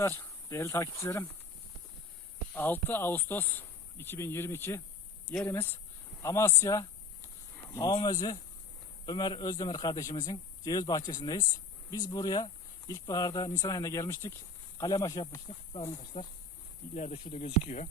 Merhabalar değerli takipçilerim. 6 Ağustos 2022 yerimiz Amasya Hamamözü Ömer Özdemir kardeşimizin ceviz bahçesindeyiz. Biz buraya ilkbaharda Nisan ayında gelmiştik. Kalemaş yapmıştık. Bakın arkadaşlar. İleride şurada gözüküyor.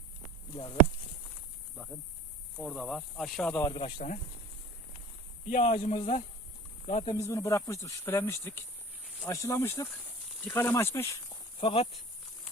İleride. Bakın. Orada var. Aşağıda var birkaç tane. Bir ağacımızda zaten biz bunu bırakmıştık. Şüphelenmiştik. Aşılamıştık. Bir kalem açmış. Fakat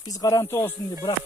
biz garanti olsun diye bırak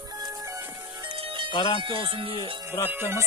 garanti olsun diye bıraktığımız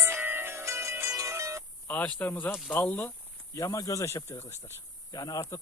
ağaçlarımıza dallı yama göz yapacağız arkadaşlar. Yani artık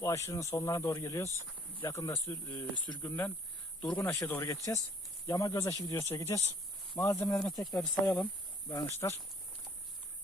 bu aşının sonlarına doğru geliyoruz. Yakında sür, e, sürgünden durgun aşıya doğru geçeceğiz. Yama göz aşı videosu çekeceğiz. Malzemelerimi tekrar bir sayalım arkadaşlar.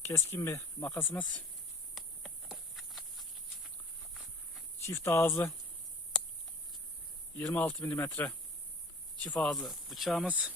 Keskin bir makasımız. Çift ağızlı 26 mm çift ağızlı bıçağımız.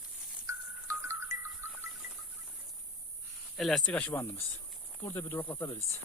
Elastik aşı bandımız. Burada bir duraklatabiliriz.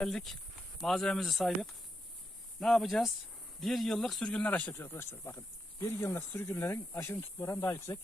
Geldik. Malzememizi saydık. Ne yapacağız? Bir yıllık sürgünler aşı yapacağız arkadaşlar. Bakın. Bir yıllık sürgünlerin aşının tutma oranı daha yüksek.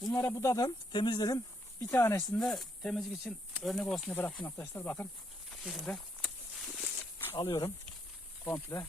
Bunlara budadım, temizledim. Bir tanesini de temizlik için örnek olsun diye bıraktım arkadaşlar. Bakın. Şu şekilde alıyorum. Komple.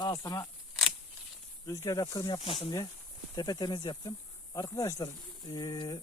Daha sonra rüzgarda kırım yapmasın diye tepe temiz yaptım. Arkadaşlar eee,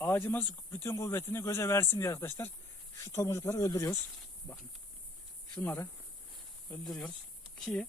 ağacımız bütün kuvvetini göze versin diye arkadaşlar şu tomurcukları öldürüyoruz. Bakın şunları öldürüyoruz ki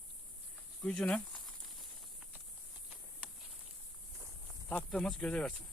gücünü taktığımız göze versin.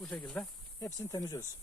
Bu şekilde hepsini temizliyoruz.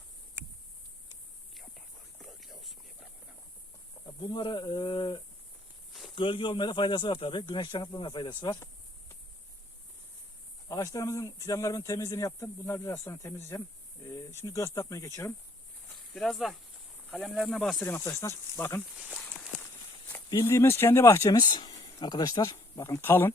Ya Bunlara e, gölge olmaya da faydası var tabi. Güneş yanıklığına da faydası var. Ağaçlarımızın fidanlarımın temizliğini yaptım. Bunları biraz sonra temizleyeceğim. E, şimdi göz takmaya geçiyorum. Biraz da kalemlerine bahsedeyim arkadaşlar. Bakın. Bildiğimiz kendi bahçemiz arkadaşlar. Bakın kalın.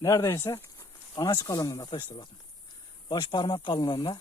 Neredeyse anaç kalınlığında arkadaşlar bakın. Baş parmak kalınlığında.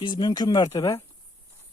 Biz mümkün mertebe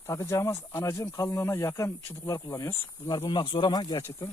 takacağımız anacın kalınlığına yakın çubuklar kullanıyoruz. Bunlar bulmak zor ama gerçekten.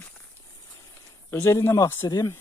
Özelliğine bahsedeyim.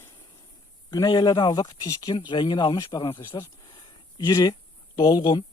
Güney yerlerden aldık. Pişkin. Rengini almış. Bakın arkadaşlar. İri. Dolgun.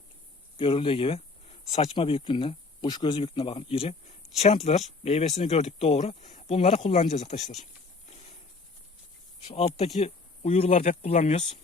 Görüldüğü gibi. Saçma büyüklüğünde. Kuş gözü büyüklüğünde bakın. iri. Chandler. Meyvesini gördük doğru. Bunları kullanacağız arkadaşlar. Şu alttaki uyurular pek kullanmıyoruz.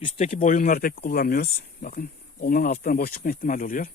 Üstteki boyunları pek kullanmıyoruz. Bakın. Onların alttan boş çıkma ihtimali oluyor.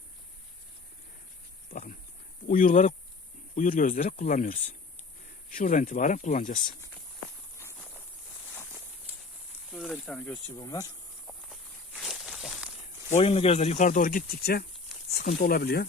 Bakın. Uyurları, uyur gözleri kullanmıyoruz. Şuradan itibaren kullanacağız. Böyle bir tane göz çubuğum var. Bak, Boyunlu gözler yukarı doğru gittikçe sıkıntı olabiliyor.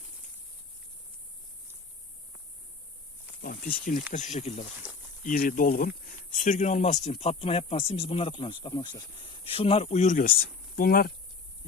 Bakın pişkinlikler şu şekilde bakın. İri, dolgun. Sürgün olması için, patlama yapması için biz bunları kullanıyoruz. Bakın arkadaşlar. Şunlar uyur göz. Bunlar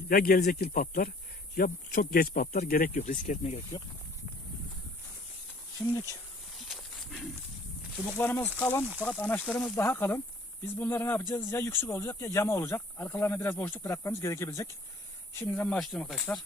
ya gelecek yıl patlar ya çok geç patlar. Gerek yok. Risk etmeye gerek yok. Şimdi çubuklarımız kalın fakat anaçlarımız daha kalın. Biz bunları ne yapacağız? Ya yüksek olacak ya yama olacak. Arkalarına biraz boşluk bırakmamız gerekebilecek. Şimdiden başlıyorum arkadaşlar.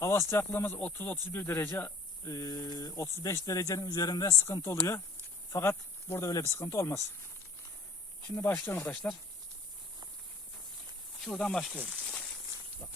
Hava sıcaklığımız 30-31 derece. e, 35 derecenin üzerinde sıkıntı oluyor. Fakat burada öyle bir sıkıntı olmaz. Şimdi başlıyorum arkadaşlar. Şuradan başlıyorum. Bak.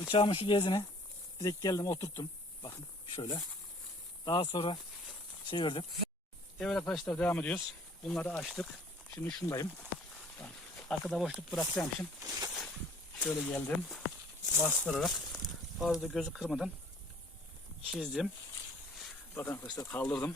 Bıçağımın şu gezini direkt geldim oturttum. Bakın şöyle. Daha sonra çevirdim. Evet arkadaşlar devam ediyoruz. Bunları açtık. Şimdi şundayım. Arkada boşluk bırakacağım için. Şöyle geldim. Bastırarak fazla gözü kırmadan çizdim. Bakın arkadaşlar kaldırdım.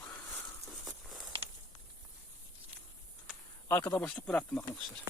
Arkada boşluk bıraktım bakın arkadaşlar.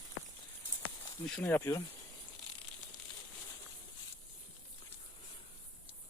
Şimdi şunu yapıyorum.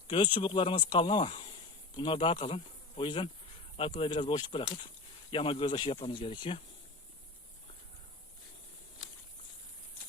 Göz çubuklarımız kalın ama bunlar daha kalın. O yüzden arkada biraz boşluk bırakıp yama göz aşı yapmamız gerekiyor.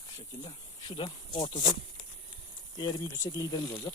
Bu şekilde. Şu da ortada diğer büyütecek liderimiz olacak.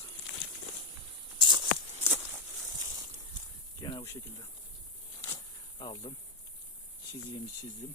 Gene bu şekilde aldım. Çizdiğimi çizdim.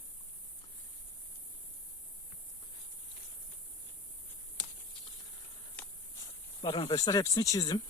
Bakın arkadaşlar hepsini çizdim.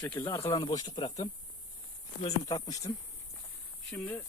Şekilde arkalarını boşluk bıraktım. gözümü takmıştım. Şimdi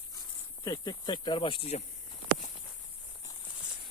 tek tek tekrar başlayacağım.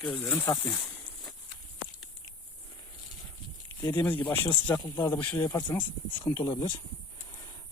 Gözlerim takmıyor. Dediğimiz gibi aşırı sıcaklıklarda bu şuraya yaparsanız sıkıntı olabilir.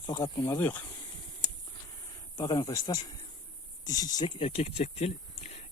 Fakat bunlarda yok. Bakın arkadaşlar. Dişi çiçek, erkek çiçek değil.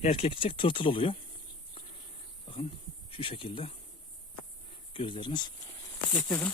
Erkek çiçek tırtıl oluyor. Bakın şu şekilde. Gözlerimiz. Getirdim.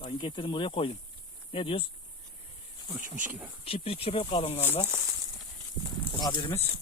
Bakın getirdim buraya koydum. Ne diyoruz? Uçmuş gibi. Kibrit çöpe kalınlığında tabirimiz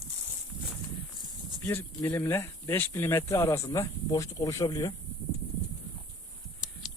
1 milimle 5 milimetre arasında boşluk oluşabiliyor.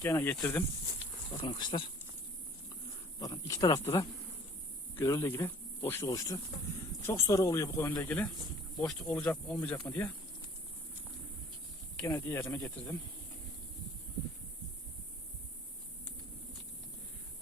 Gene getirdim. Bakın arkadaşlar. Bakın iki tarafta da görüldüğü gibi boşluk oluştu. Çok soru oluyor bu konuyla ilgili. Boşluk olacak mı olmayacak mı diye. Gene diğerime getirdim.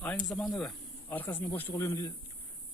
Aynı zamanda da arkasında boşluk oluyor mu diye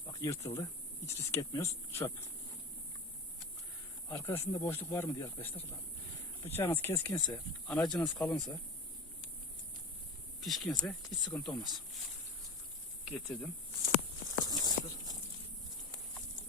bak yırtıldı. Hiç risk etmiyoruz. Çöp. Arkasında boşluk var mı diye arkadaşlar. Bıçağınız keskinse, anacınız kalınsa, pişkinse hiç sıkıntı olmaz. Getirdim.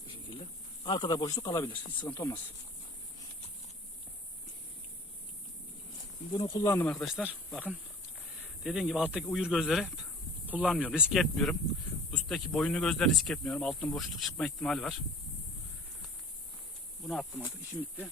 Bu şekilde. Arkada boşluk kalabilir. Hiç sıkıntı olmaz. Bunu kullandım arkadaşlar. Bakın. Dediğim gibi alttaki uyur gözleri kullanmıyorum. Risk etmiyorum. Üstteki boyunlu gözler risk etmiyorum. Altın boşluk çıkma ihtimali var. Bunu attım artık. İşim bitti.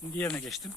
Şimdi diğerine geçtim.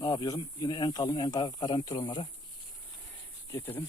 Ne yapıyorum? Yine en kalın, en karanlık olanları getirdim.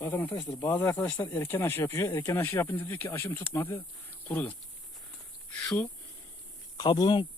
Bakın arkadaşlar bazı arkadaşlar erken aşı yapıyor. Erken aşı yapınca diyor ki aşım tutmadı, kurudu. Şu kabuğun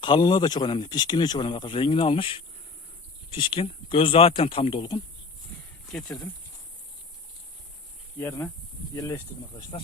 kalınlığı da çok önemli. Pişkinliği çok önemli. Bakın rengini almış. Pişkin. Göz zaten tam dolgun. Getirdim. Yerine yerleştirdim arkadaşlar.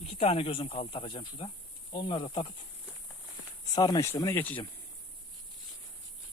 İki tane gözüm kaldı takacağım şurada. Onları da takıp sarma işlemine geçeceğim.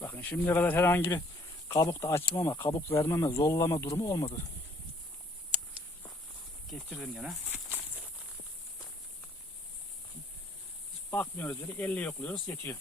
Bakın şimdiye kadar herhangi bir kabuk da açmama, kabuk vermeme, zorlama durumu olmadı. Getirdim yine. Bakmıyoruz böyle, elle yokluyoruz, yetiyor.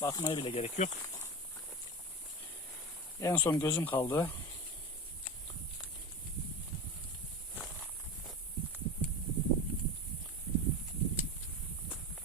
Bakmaya bile gerek yok. En son gözüm kaldı.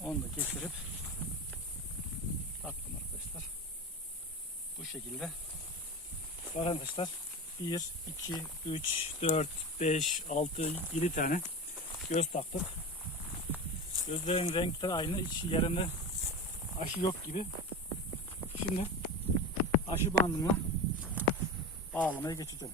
Onu da getirip taktım arkadaşlar. Bu şekilde. Var arkadaşlar. 1, 2, 3, 4, 5, 6, 7 tane göz taktık. Gözlerin renkleri aynı. Hiç yerinde aşı yok gibi. Şimdi aşı bandımla bağlamaya geçeceğim.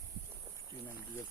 Düğmemi bir.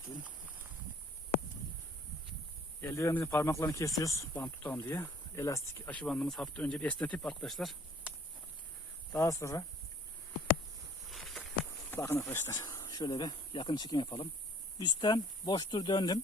Eldivenimizin parmaklarını kesiyoruz bant tutalım diye. Elastik aşı bandımız hafta önce bir esnetip arkadaşlar. Daha sonra bakın arkadaşlar şöyle bir yakın çekim yapalım. Üstten boştur döndüm.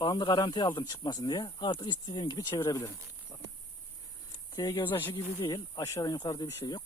Bandı garantiye aldım çıkmasın diye. Artık istediğim gibi çevirebilirim. Bakın. T göz aşı gibi değil. Aşağıdan yukarıda bir şey yok.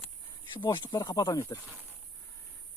Şu boşlukları kapatam yeter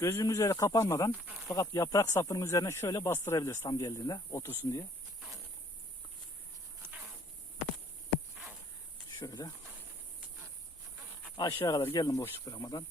Gözümüz üzeri kapanmadan fakat yaprak sapının üzerine şöyle bastırabiliriz tam geldiğinde otursun diye. Şöyle. Aşağı kadar geldim boşluk bırakmadan.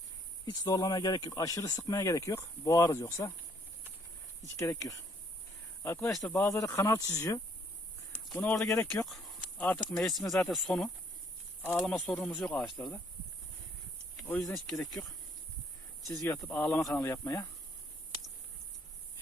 Hiç zorlamaya gerek yok. Aşırı sıkmaya gerek yok. Boğarız yoksa. Hiç gerek yok. Arkadaşlar bazıları kanal çiziyor. Buna orada gerek yok. Artık mevsimin zaten sonu. Ağlama sorunumuz yok ağaçlarda. O yüzden hiç gerek yok. Çizgi atıp ağlama kanalı yapmaya.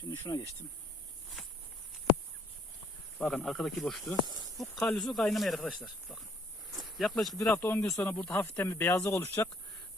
Şimdi şuna geçtim. Bakın arkadaki boşluğu. Bu kalyusu kaynamaya arkadaşlar. Bakın. Yaklaşık bir hafta 10 gün sonra burada hafiften bir beyazlık oluşacak.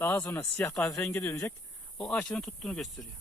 Daha sonra siyah kahverengi dönecek. O aşının tuttuğunu gösteriyor.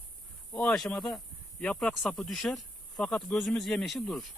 O aşamada yaprak sapı düşer fakat gözümüz yemyeşil durur.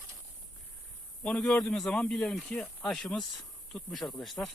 Onu gördüğümüz zaman bilelim ki aşımız tutmuş arkadaşlar.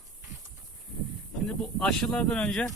Şimdi bu aşılardan önce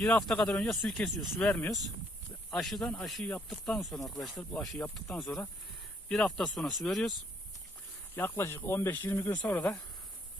bir hafta kadar önce suyu kesiyoruz. Su vermiyoruz. Aşıdan aşıyı yaptıktan sonra arkadaşlar bu aşıyı yaptıktan sonra bir hafta sonra su veriyoruz. Yaklaşık 15-20 gün sonra da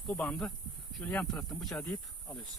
bu bandı şöyle yan taraftan bıçağı deyip alıyoruz.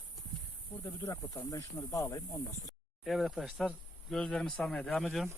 Burada bir duraklatalım. Ben şunları bağlayayım ondan sonra. Evet arkadaşlar gözlerimi sarmaya devam ediyorum.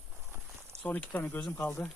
Son iki tane gözüm kaldı.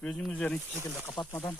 Gözümün üzerini hiçbir şekilde kapatmadan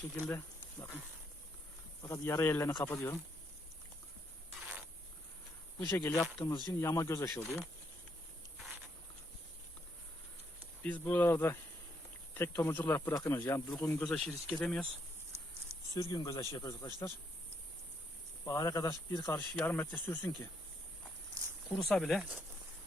şekilde bakın Fakat yara yerlerini kapatıyorum. Bu şekilde yaptığımız için yama göz aşı oluyor. Biz buralarda tek tomurcuk olarak bırakamıyoruz. Yani durgun göz aşı risk edemiyoruz. Sürgün göz aşı yapıyoruz arkadaşlar. Bahara kadar bir karış yarım metre sürsün ki kurusa bile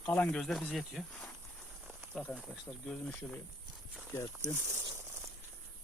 kalan gözler bize yetiyor. Bakın arkadaşlar gözümü şöyle gerttim.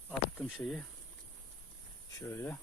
Attım şeyi. Şöyle.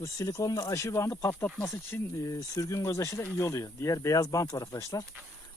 Bu silikonlu aşı bandı patlatması için e, sürgün göz aşı da iyi oluyor. Diğer beyaz bant var arkadaşlar.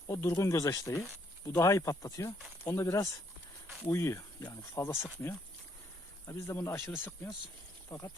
O durgun göz aşı. Bu daha iyi patlatıyor. Onda biraz uyuyor. Yani fazla sıkmıyor. Ha, biz de bunu aşırı sıkmıyoruz. Fakat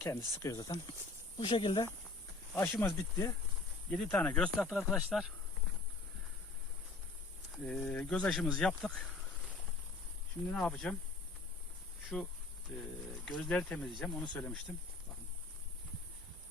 kendisi sıkıyor zaten. Bu şekilde aşımız bitti. 7 tane göz taktık arkadaşlar. Ee, göz aşımızı yaptık. Şimdi ne yapacağım? Şu e, gözleri temizleyeceğim. Onu söylemiştim. Bakın.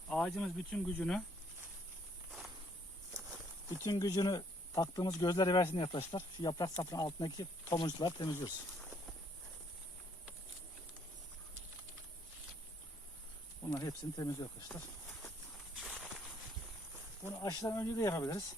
Ağacımız bütün gücünü bütün gücünü taktığımız gözlere versin arkadaşlar. Şu yaprak sapının altındaki tomurcukları temizliyoruz. Bunların hepsini temizliyor arkadaşlar. Bunu aşıdan önce de yapabiliriz.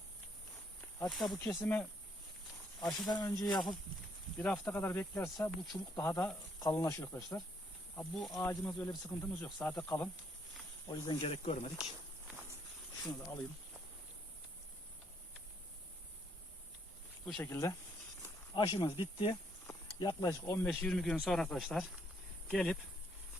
Hatta bu kesimi aşıdan önce yapıp bir hafta kadar beklerse bu çubuk daha da kalınlaşıyor arkadaşlar. Ha, bu ağacımız öyle bir sıkıntımız yok. Zaten kalın. O yüzden gerek görmedik. Şunu da alayım. Bu şekilde. Aşımız bitti. Yaklaşık 15-20 gün sonra arkadaşlar gelip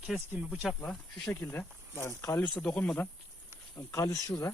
keskin bir bıçakla şu şekilde bakın kalyusa dokunmadan bakın şurada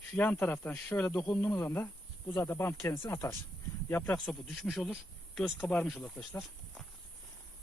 şu yan taraftan şöyle dokunduğumuz anda bu zaten bant kendisini atar. Yaprak sopu düşmüş olur. Göz kabarmış olur arkadaşlar.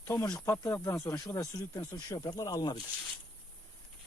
Tomurcuk patladıktan sonra şu kadar sürdükten sonra şu yapraklar alınabilir.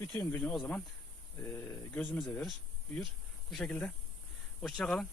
Bütün gücünü o zaman e, gözümüze verir, büyür. Bu şekilde. Hoşçakalın.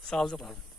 Sağlıcakla kalın.